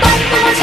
咚咚锵，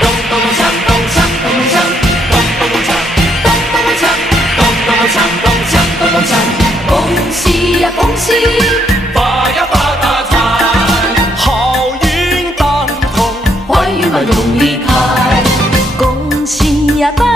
咚咚咚锵，咚锵咚咚锵，咚咚锵，咚咚锵，咚咚咚锵，咚锵咚咚锵。恭喜呀恭喜，发呀发大财，好运当头，好运把门开。恭喜呀。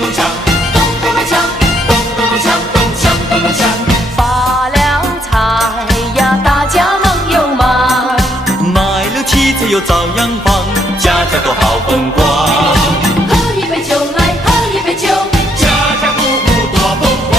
咚咚咚锵，咚咚咚锵，咚咚锵，咚锵咚锵。发了财呀，大家忙又忙。买了汽车又照样放，家家都好风光。喝一杯酒来，喝一杯酒，家家户户多风光。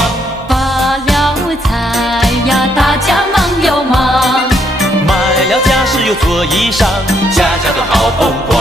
发了财呀，大家忙又忙。买了家饰又做衣裳，家家都好风光。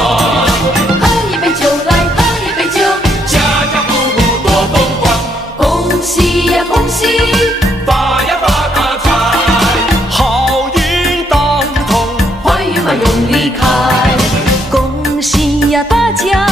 呀，大家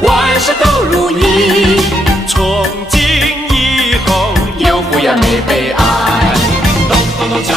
万事都如意，从今以后有福呀没悲哀。咚咚咚锵，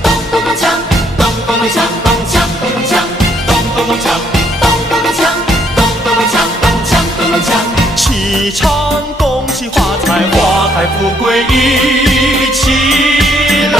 咚咚咚锵，咚咚咚锵，咚锵咚锵，咚咚咚锵，咚咚咚锵，咚咚咚锵，咚锵咚咚锵。齐唱恭喜发财，花开富贵一起来。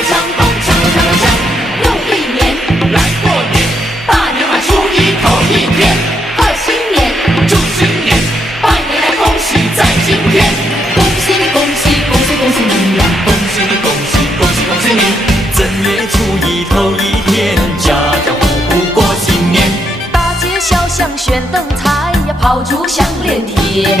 初一头一天，家家户户过新年。大街小巷悬灯彩呀，炮竹响连天。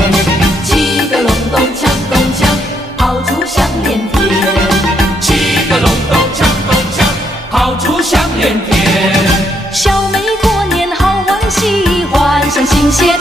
七个隆咚锵咚锵，炮竹响连天，七个隆咚锵咚锵，炮竹响连天。小妹过年好欢喜，换上新鞋